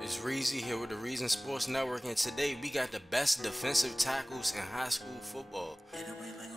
It's Reezy here with the Reezonn Sports Network, and today we got the best defensive tackles in high school football.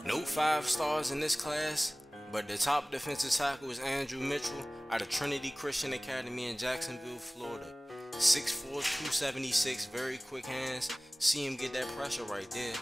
No five stars in this class, but the top defensive tackle is Andrew Mitchell out of Trinity Christian Academy in Jacksonville, Florida. 6'4, 276, very quick hands. See him get that pressure right there.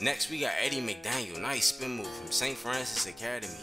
Next, we got Eddie McDaniel, nice spin move from St. Francis Academy.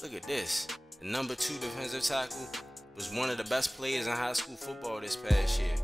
Look at this. The number two defensive tackle was one of the best players in high school football this past year.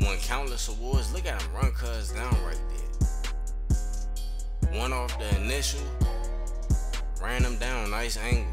Won countless awards. Look at him run cuz down right there. One off the initial, ran him down, nice angle.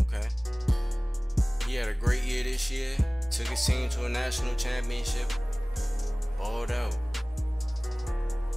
Okay. He had a great year this year. Took his team to a national championship. Balled out.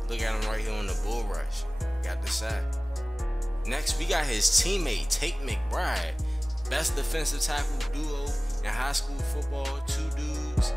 Look at him right here on the bull rush. Got the sack. Next, we got his teammate, Tate McBride. Best defensive tackle duo in high school football. Two dudes.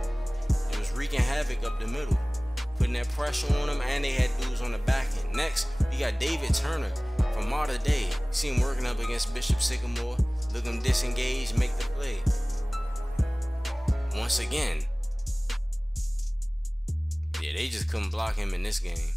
It was wreaking havoc up the middle. Putting that pressure on them, and they had dudes on the back end. Next, we got David Turner from Mater Dei. See him working up against Bishop Sycamore. Look him disengage, make the play. Once again, yeah, they just couldn't block him in this game.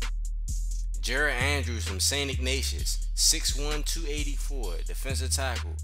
Jared Andrews from St. Ignatius, 6'1, 284, defensive tackle.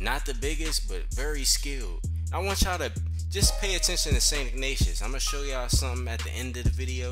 Not the biggest, but very skilled. I want y'all to just pay attention to St. Ignatius. I'm gonna show y'all something at the end of the video.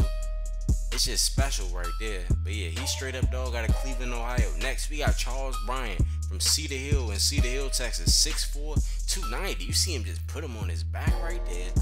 It's just special right there. But yeah, he's straight up dog out of Cleveland, Ohio. Next, we got Charles Bryant from Cedar Hill in Cedar Hill, Texas. 6'4, 290. You see him just put him on his back right there.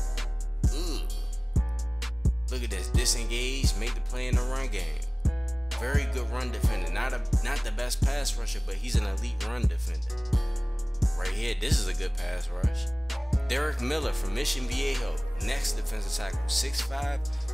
Ugh. Look at this. Disengage, make the play in the run game. Very good run defender. Not a not the best pass rusher, but he's an elite run defender. Right here, this is a good pass rush. Derek Miller from Mission Viejo, next defensive tackle, 6'5,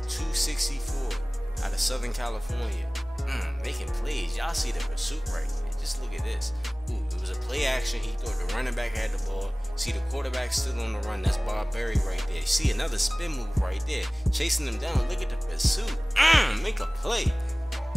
264, out of Southern California. Mm, making plays. Y'all see the pursuit right here. Just look at this. Ooh, it was a play action. He thought the running back had the ball. See the quarterback still on the run. That's Bob Berry right there. See another spin move right there. Chasing them down. Look at the pursuit. Mm, make a play.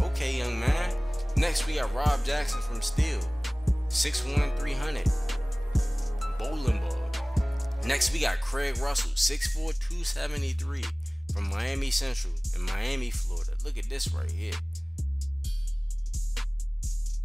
Okay, young man. Next, we got Rob Jackson from Steel. 6'1, 300. Ball. Next, we got Craig Russell, 6'4, 273 from Miami Central in Miami, Florida. Look at this right here.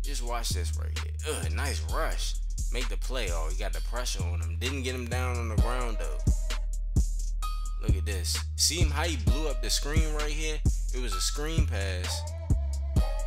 Just watch this right here. Ugh, nice rush. Make the play. Oh, he got the pressure on him. Didn't get him down on the ground though. Look at this. See him how he blew up the screen right here? It was a screen pass.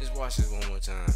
Just watch this one more time.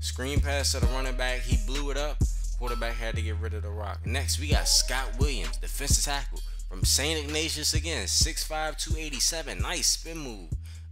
Screen pass to the running back. He blew it up. Quarterback had to get rid of the rock. Next, we got Scott Williams, defensive tackle from St. Ignatius again. 6'5, 287. Nice spin move.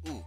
Ooh.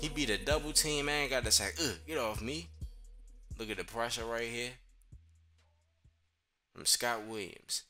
He beat a double team and got the sack. Ugh, get off me. Look at the pressure right here. From Scott Williams.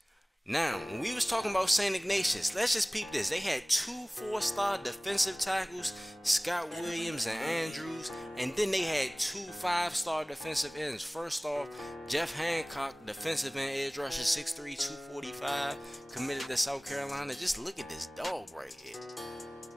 Now, when we was talking about St. Ignatius, let's just peep this. They had two four-star defensive tackles, Scott Williams and Andrews, and then they had two five-star defensive ends. First off, Jeff Hancock, defensive end edge rusher, 6'3", 245, committed to South Carolina. Just look at this dog right here.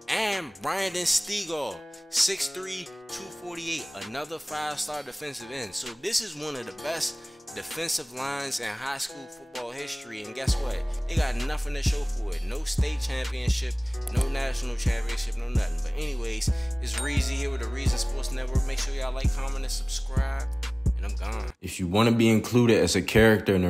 And Brandon Stegall, 6'3", 248, another five-star defensive end. So this is one of the best defensive lines in high school football history. And guess what? They got nothing to show for it. No state championship, no national championship, no nothing. But anyways, it's Reezy here with the Reezonn Sports Network. Make sure y'all like, comment, and subscribe. And I'm gone. If you want to be included as a character in the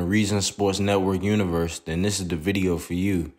Reezonn Sports Network universe, then this is the video for you.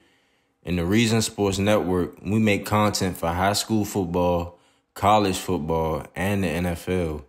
In the Reezonn Sports Network, we make content for high school football, college football, and the NFL.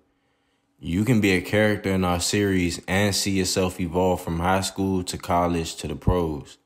You can be a character in our series and see yourself evolve from high school to college to the pros.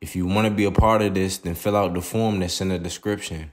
If you want to be a part of this, then fill out the form that's in the description.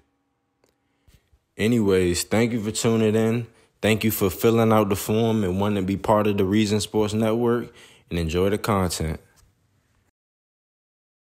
Anyways, thank you for tuning in. Thank you for filling out the form and wanting to be part of the Reezonn Sports Network and enjoy the content.